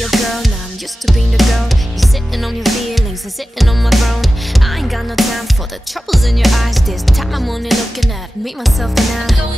your girl, now I'm used to being the girl. You're sitting on your feelings and sitting on my throne. I ain't got no time for the troubles in your eyes. This time I'm only looking at me, myself, and I.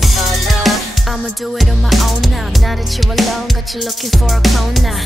I'ma do it on my own now. Now that you're alone, got you looking for a clone now.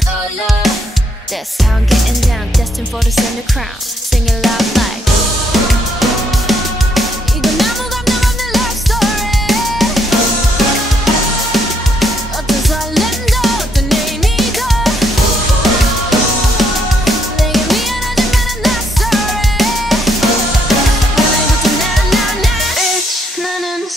That's how I'm getting down, destined for the center crown. Singing loud like.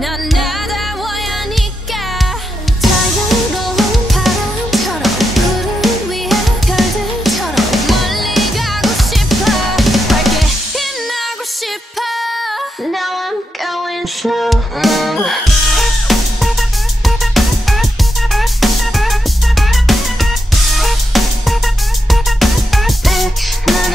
Now, now that